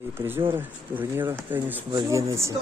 І призери турніру тенісу на Вінниці.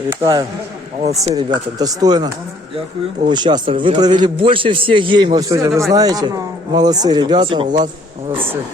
Вітаю. Молодцы, ребята, достойно Дякую. поучаствовали. Вы провели больше всех геймов сегодня, вы знаете? Молодцы, ребята, Влад, молодцы.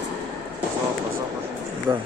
Да.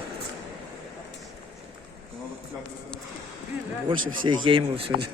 Больше всех геймов сегодня.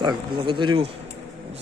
Так, благодарю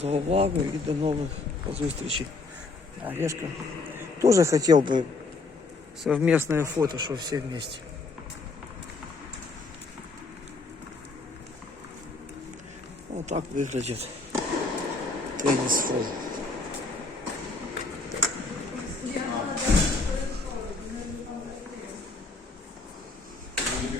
за увагу и до новых зустрічей. Олежка тоже хотел бы совместное фото, что все вместе. Вот так выглядит теннис-холл.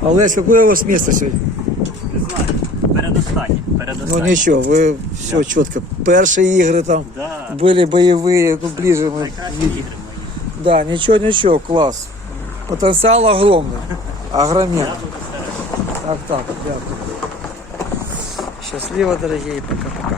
Олеж, какое у вас место сегодня? Не знаю. Передостаннє. Ну Передостаннє. ничего, вы все четко. Першие игры там Да. были боевые, ну ближе мы. Найкращі ігри мої. Да, ничего, ничего, класс. Потенциал огромный. Огромен. Я буду серед. Так, так, дякую. Счастливо, дорогие, пока-пока.